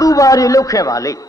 သူဘာတွေလုပ်ခဲ့ပါလိမ့်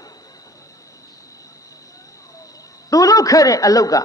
သူလုပ်ခဲ့တဲ့အလုပ်က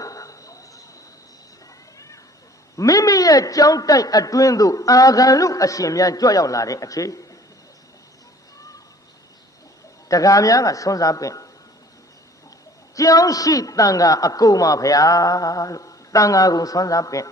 မိမိရဲ့ကြောင်းတိုက်အတွင်းသို့အာဂန်လူအရှင်များကြွရောက်လာတဲ့အချိန်တကားများကဆွန်းစားပင့်ကြောင်းရှိတန်ခါအကုန်ပါဗျာလို့တန်ခါကုန်ဆွန်းစားပင့်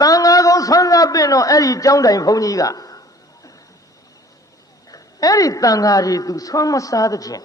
တန်ခါကုန်ဆွန်းစားပင့်တော့အဲ့ဒီကြောင်းတိုင်ဘုန်းကြီးက အဲ့ဒီတန်ခါတွေသူဆွမ်းမစားတဲ့ချင်း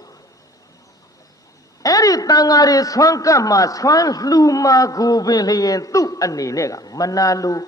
အဲ့ဒီတန်ဃာတွေဆွမ်းကပ်မှာဆွမ်းလှူမှာကိုပင်လျင်သူ့အနေနဲ့ကမနာလို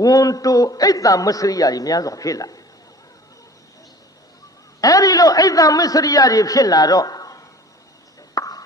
ဝန်တိုအိတ်တာမစ္စရိယတွေများစွာဖြစ်လာအဲ့ဒီလိုအိတ်တာမစ္စရိယတွေဖြစ်လာတော့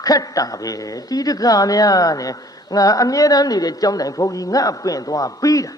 ခက်တာပဲဒီတကာများနဲ့ငါအမြဲတမ်းနေတဲ့ကြောင်းတိုင်ဘုန်းကြီးငါအပင်သွားပြီးတာ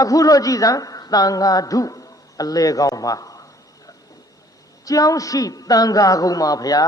အခုတော့ကြည်စမ်းတန်ဃာဓု အလေကောင်မှာကျောင်းရှိတန်ဃာကုံပါဗျာ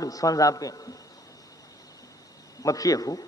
လို့ဆွမ်းစားပင့်မဖြစ်ဘူး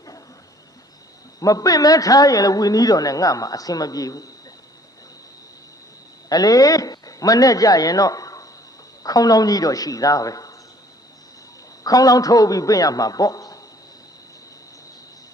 မပင့်မဲထားရင်လည်းဝီနီးတော်နဲ့ငါမှအဆင်မပြေဘူးအလေမနဲ့ကြရင်တော့ခေါင်းလောင်းကြီးတော့ရှိသားပဲခေါင်းလောင်းထိုးပြီးပင့်ရမှာပေါ့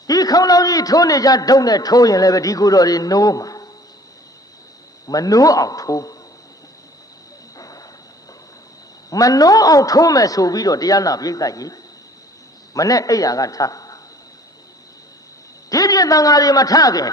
ဒီခေါင်းလောင်းကြီးထိုးနေကြဒုံနဲ့ထိုးရင်လည်းဒီကိုယ်တော်တွေနိုးမှာမနိုးအောင်ထိုး မနှောအောင်ထိုးမယ်ဆိုပြီးတော့တရားနာပြိဿကြီးမနဲ့အိယာကထားဒီပြည့်တန်ဃာတွေမထခင်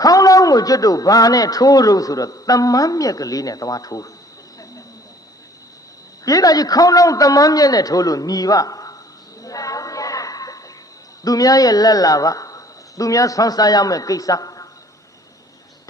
ခေါင်းလုံးကိုကျွတ်တို့ဘာနဲ့ထိုးလို့ဆိုတော့တမန်းမြက်ကလေးနဲ့သွားထိုးပြိဿကြီးခေါင်းလုံးတမန်းမြက်နဲ့ထိုးလို့ညီပါသူများရဲ့လက်လာပါသူများဆွမ်းစားရမယ့်ကိစ္စ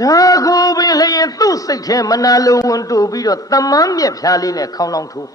ဒါကိုပင်လျင်သူ့စိတ်ထဲမနာလိုဝန်တူပြီးတော့တမန်းမြက်ဖြားလေးနဲ့ခေါင်းလောင်းထိုး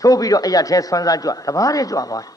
ထိုးပြီးတော့အရာထဲဆွမ်းစားကြွတဘာတဲ့ကြွသွားတယ်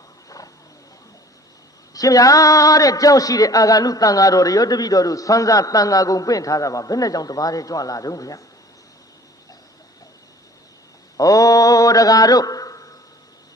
ရှင်ဗျာတဲ့ကြောက်ရှိတဲ့အာဂန္ဓုတန်ဃာတော်တွေရောတပိတော်တို့ဆွမ်းစားတန်ဃာကုံပင့်ထားတာပါဘယ်နဲ့ကြောင့်တဘာတဲ့ကြွလာတုံးဗျာဩတကားတို့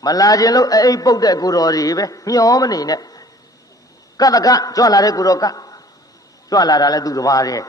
မလာခြင်းလို့အိပ်ပုတ်တဲ့ကိုတော်တွေပဲမျောမနေနဲ့ကတကကြွလာတဲ့ကိုတော်က ကြွလာတာလဲသူတစ်ပါးတည်း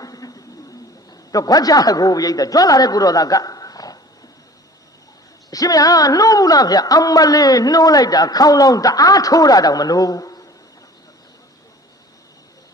တော့ခွက်ချကိုပြိတ်တယ်ကြွလာတဲ့ကိုတော်သားကအရှင်မဟာနှိုးဘူးလားဗျအမလေးနှိုးလိုက်တာခေါင်းလောင်းတအားထိုးတာတောင်မနှိုးဘူး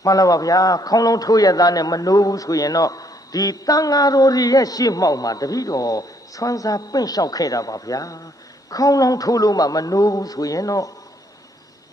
မှန်လားပါဗျာခေါင်းလုံးထိုးရသားနဲ့မနှိုးဘူးဆိုရင်တော့ဒီတန်ဃာတော်ကြီးရဲ့ရှေ့မှောက်မှာတပည့်တော်ဆွမ်းစားပင့်လျှောက်ခဲ့တာပါဗျာခေါင်းလုံးထိုးလို့မှမနှိုးဘူးဆိုရင်တော့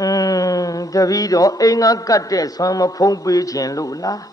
อืม တပည့်တော်အိမ်ကကတ်တဲ့ဆွမ်းမဖုံးပေးခြင်းလို့လား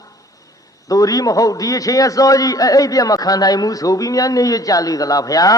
သူဒီမဟုတ်ဒီအချိန်အစောကြီးအိပ်ပြက်မခံနိုင်ဘူးဆိုပြီးများနေရကြလေသလားဗျာ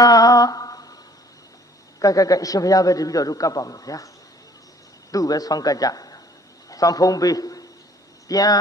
ကက်ကက်ကအရှင်ဘုရားပဲတပည့်တော်တို့ကပ်ပါမယ်ဗျာသူ့ပဲဆွမ်းကတ်ကြဆွမ်းဖုံးပေးပြန်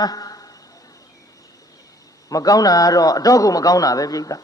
မကောင်းတာကတော့အတော့ကိုမကောင်းတာပဲပြိတ္တာ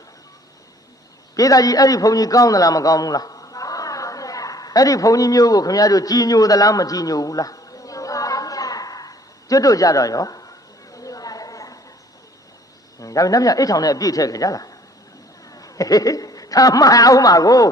ပြိတ္တာကြီးအဲ့ဒီဘုံကြီးကောင်းသလားမကောင်းဘူးလားအဲ့ဒီဘုံကြီးမျိုးကိုခင်ဗျားတို့ကြည်ညိုသလားမကြည်ညိုဘူးလား ကျွတ်တို့ကြတော့ရောဒါပေမဲ့နောက်ပြန်အိတ်ထောင်နဲ့အပြည့်ထည့်ကြလားသာမအောင်ပါကို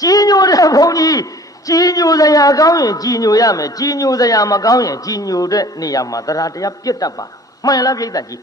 ကြည်ညိုတဲ့ဘုံကြီးကြည်ညိုစရာကောင်းရင်ကြည်ညိုရမယ်ကြည်ညိုစရာမကောင်းရင်ကြည်ညိုတဲ့နေရာမှာတရားတရားပြတ်တတ်ပါမှန်လားပြိတ္တကြီး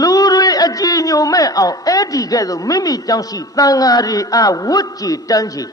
လူတွေအကြည်ညိုမဲ့အောင်အဲ့ဒီကဲ့သို့မိမိတောင်းရှိတန်ဃာတွေအဝတ်ကြည်တန်းကြည်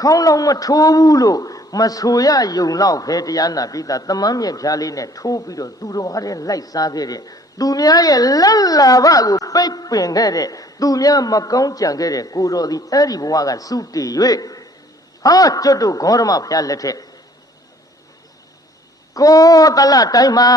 ခေါင်းလုံးမထိုးဘူးလို့ မဆိုရယုံတော့ခဲတရားနာပိတာတမန်းမြက်ဖြားလေးနဲ့ထိုးပြီးတော့သူတော်ဟာတဲ့လိုက်စားခဲ့တဲ့သူများရဲ့လက်လာဘကိုပိတ်ပင်ခဲ့တဲ့သူများမကောင်းကြံခဲ့တဲ့ကိုတော်သည်အဲ့ဒီဘဝကစုတည်၍ဟာကျွတ်တို့ဂေါရမဘုရားလက်ထက်ကောတလတိုင်းမှာ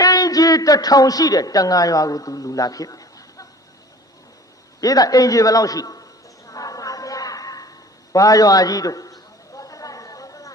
အင်ကြီးတထောင်ရှိတဲ့တန်ဃာရွာကိုသူလူလာဖြစ်ပြေးတာအင်ကြီးဘယ်လောက်ရှိဘာရွာကြီးတို့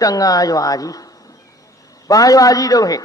တန်ဃာရွာကြီးဘာရွာကြီးတို့ဟဲ့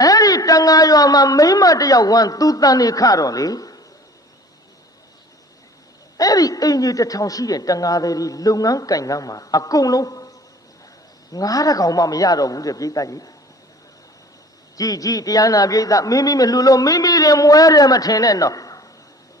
အဲ့ဒီတန်ဃာရွာမှာမိမတယောက်ဝမ်းသူတန်နေခတော့လေအဲ့ဒီအင်ကြီးတထောင်ရှိတဲ့တန်ဃာတွေလုပ်ငန်းကင်ကန်းမှာအကုန်လုံးငားတကောင်မှမရတော့ဘူးတဲ့ပြိတ္တကြီးကြည်ကြည်တရားနာပြိတ္တမိမိမလှူလို့မိမိတွေမွဲတယ်မထင်နဲ့တော့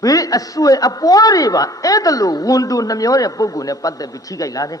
ဘေးအဆွေအပွားတွေပါအဲ့ဒါလို့ဝန်တူနှမျောတဲ့ပုံကိုနဲ့ပတ်သက်ပြီးချိကြိုက်လာတယ်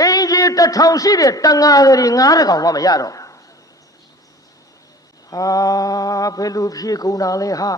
အင်ကြီးတထောင်ရှိတဲ့တန်ဃာတွေငားတကောင်မှမရတော့ဟာဘယ်လိုဖြေကုန်တာလဲဟာ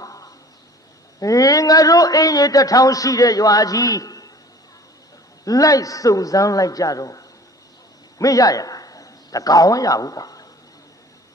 အေးငါတို့အင်းကြီးတစ်ထောင်ရှိတဲ့ရွာကြီးလိုက်စုံစမ်းလိုက်ကြတော့မင်းရရတကောင်မရဘူးကွာ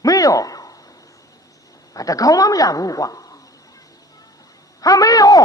မင်းရောအတကောင်မမရဘူးကွာ ဟာမင်းရော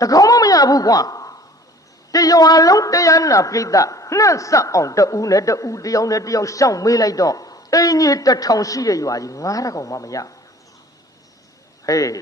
တကောင်မမရဘူးကွာတရွာလုံးတရားနာပြိတ္တနှံ့ဆက်အောင်တူနဲ့တူတယောက်နဲ့တယောက်ရှောက်မေးလိုက်တော့အင်းကြီးတစ်ထောင်ရှိတဲ့ရွာကြီးငါးတကောင်မမရဟေး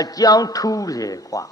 အကြောင်းထူးတယ်ကွာ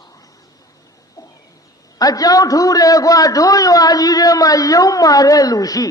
အကြောင်းထူးတယ်ကွာတို့ရွာကြီးထဲမှာယုံမာတဲ့လူရှိ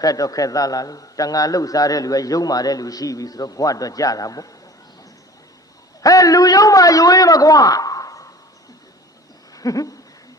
ခက်တော့ခက်သားလားလေတငါလှုပ်ရှားတဲ့လူပဲယုံမာတဲ့လူရှိပြီဆိုတော့ကွာတော့ကြတာပေါ့ဟဲ့ လူယုံမာရွေးမကွာ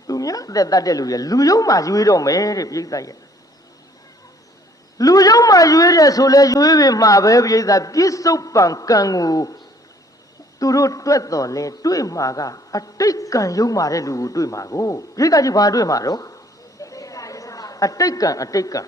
သူများတက်တတ်တဲ့လူရလူယုံမာရွေးတော့မယ်တဲ့ပြိဿရဲ့လူယုံမာရွေးတယ်ဆိုလဲရွေးပြီမှာပဲပြိဿပြစ္ဆုတ်ပံကံကိုသူတို့တွက်တော်လဲတွေ့မှာကအတိတ်ကံယုံမာတဲ့လူကိုတွေ့မှာကိုပြိဿကြီးဘာတွေ့မှာတော့အတိတ်ကံအတိတ်ကံ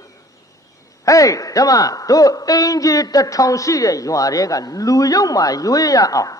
ဟေးဓမ္မတို့အင်ကြီးတထောင်ရှိတဲ့ရွာတွေကလူယုံမာရွေးရအောင်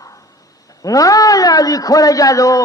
ငါးရာစီခွဲလိုက်ကြသော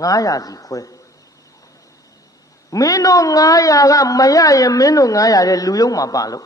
900စီခွဲမင်းတို့900ကမရရင်မင်းတို့900တဲ့လူယုံမှာပါလို့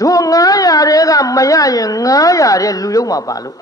တို့900တဲ့ကမရရင်900တဲ့လူယုံမှာပါလို့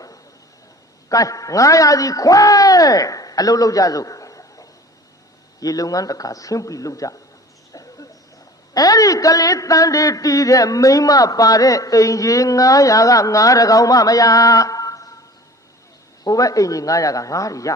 ကဲ900စီခွဲအလုပ်လုပ်ကြစို့ရေလုပ်ငန်းတစ်ခါဆင်းပြီးလုပ်ကြ အဲ့ဒီကလေးတန်တေတီးတဲ့မိမပါတဲ့အိမ်ကြီး900က9တကောင်မှမရဟိုဘက်အိမ်ကြီး900က9တွေရ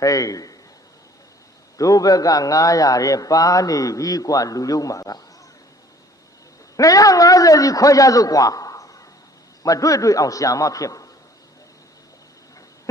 ဟေးတို့ဘက်က900ရဲ့ပါနေပြီกว่าလူယုံမှာက250စီခွဲကြစို့กว่าမတွေ့တွေ့အောင်ရှာမဖြစ်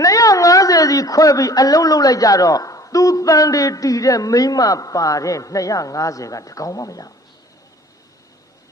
250စီခွဲပြီးအလုံးလုံးလိုက်ကြတော့ သူတန်တွေတီတဲ့မိမပါတဲ့250ကတကောင်မှမရ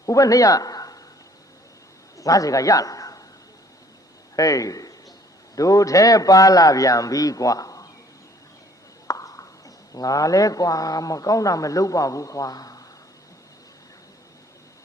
ဘူးဟိုဘက်250ကရလာဟေးဒိုထဲပါလာပြန်ပြီကွာငါလဲကွာမကောင်းတာမလုပ်ပါဘူးကွာ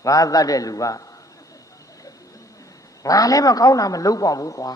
ငါတတ်တဲ့လူကငါလဲမကောင်းတာမလုပ်ပါဘူးကွာ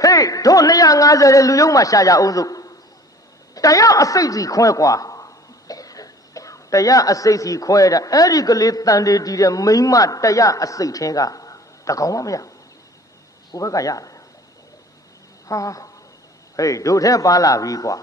ဟေးတို့250တဲ့လူယုံမှာရှာကြအောင်စို့ တရားအစိတ်စီခွဲကွာတရားအစိတ်စီခွဲတာအဲ့ဒီကလေးတန်တေတီတဲ့မိမတရားအစိတ်ထင်းကတကောင်မှမရဟိုဘက်ကရဟာဟေးတို့ထဲပါလာပြီကွာ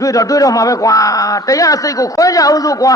တွေ့တော့တွေ့တော့မှာပဲကွာတရားစိတ်ကိုခွဲကြအောင်စို့ကွာ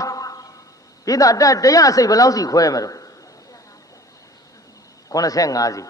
ပြည်သားတက်တရားစိတ်ဘယ်လောက်စီခွဲမှာတော့85စီ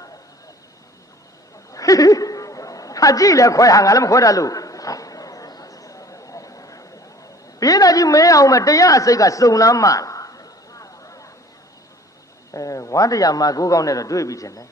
ဟာကြည့်လေခွဲဟာငါလည်းမခွဲတတ်လို့ ပြည်သားကြီးမဲအောင်မတရားစိတ်ကစုံလမ်းမှာအဲဝါတရားမှာကိုးကောင်းနဲ့တော့တွေ့ပြီချင်းတယ်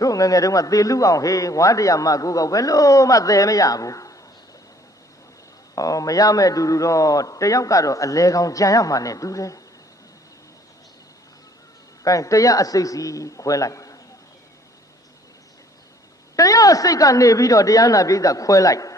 တို့ငငယ်တုန်းကသေလူအောင်ဟေးဝါတရားမှာကိုးကောင်းဘယ်လို့မှသေမရဘူးဩမရမဲ့တူတူတော့တယောက်ကတော့အလဲကောင်ကြံရမှာနဲ့တူတယ်။ကဲတရားအစိတ်စီခွဲလိုက်။တရားအစိတ်ကနေပြီးတော့တရားနာပိဋကခွဲလိုက်။အ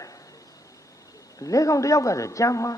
လဲကောင်တယောက်ကတော့ကြံမှာ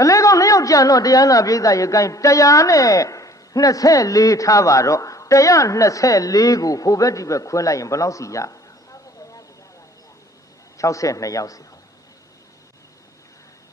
အလဲကောင်နှစ်ယောက်ကြံတော့တရားနာပိဋကရေကဲတရားနဲ့24ထားပါတော့တရား24ကိုဟိုဘက်ဒီဘက်ခွဲလိုက်ရင်ဘယ်လောက်စီရလဲ62ယောက်စီ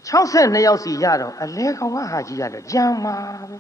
62ယောက်စီရတော့အလဲကောင်ကဟာကြီးရတော့ကြံမှာပဲ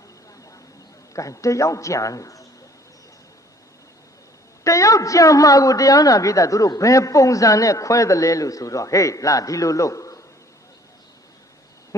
ကဲတယောက်ကြံ တယောက်ကြံမှာကိုတရားနာပြတာသူတို့ဘယ်ပုံစံနဲ့ခွဲတယ်လဲလို့ဆိုတော့ဟေးလာဒီလိုလို့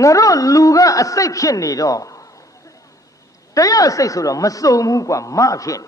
ငါတို့လူကအစိတ်ဖြစ်နေတော့တရားစိတ်ဆိုတော့မစုံဘူးกว่าမဖြစ်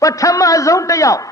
ပထမဆုံးတယောက်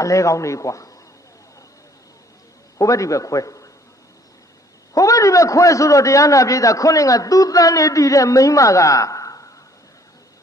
အလဲကောင်းနေกว่าဟိုဘက်ဒီဘက်ခွဲဟိုဘက်ဒီဘက်ခွဲဆိုတော့တရားနာပြေးတာခုနှစ်ကသူ့တန်းနေတည်တဲ့မိန်းမက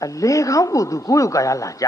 အလဲကောင်းကိုသူကိုယ်ရုပ်ကာယလာကြ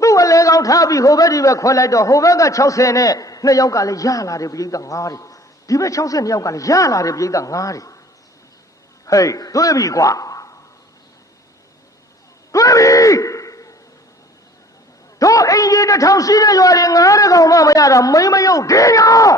သူ့အလဲကောင်းထားပြီးဟိုဘက်ဒီဘက်ခွဲလိုက်တော့ဟိုဘက်က60နဲ့နှစ်ယောက်ကလည်းရလာတယ်ပြေးတာ9တယ်ဒီဘက်60နှစ်ယောက်ကလည်းရလာတယ်ပြေးတာ9တယ်ဟေးတွေ့ပြီကွာတွေ့ပြီတို့အိမ်ကြီးတစ်ထောင်ရှိတဲ့ရွာတွေငါးတကောင်မှမရတာမိမယုတ်ဒီညော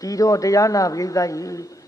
ဒီတော့တရားနာပရိသတ်ကြီး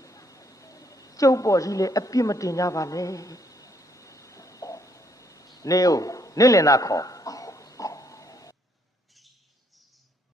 ကျုပ်ပေါ်ကြီးလေအပြစ်မတင်ကြပါနဲ့နေဦးနင့်လင်သာခေါ်